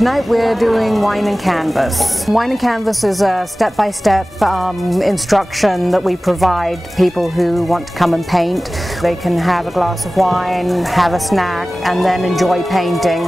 tonight we're doing Wine and Canvas. Wine and Canvas is a step-by-step -step, um, instruction that we provide people who want to come and paint. They can have a glass of wine, have a snack, and then enjoy painting.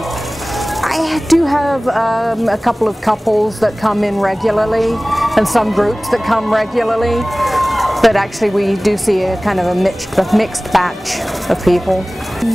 I do have um, a couple of couples that come in regularly and some groups that come regularly but actually we do see a kind of a mixed, a mixed batch of people.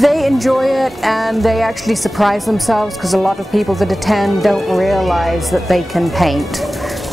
They enjoy it and they actually surprise themselves because a lot of people that attend don't realize that they can paint.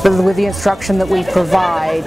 But with the instruction that we provide,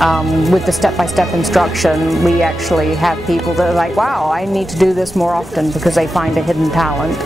um, with the step-by-step -step instruction, we actually have people that are like, wow, I need to do this more often because they find a hidden talent.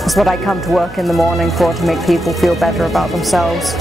That's what I come to work in the morning for, to make people feel better about themselves.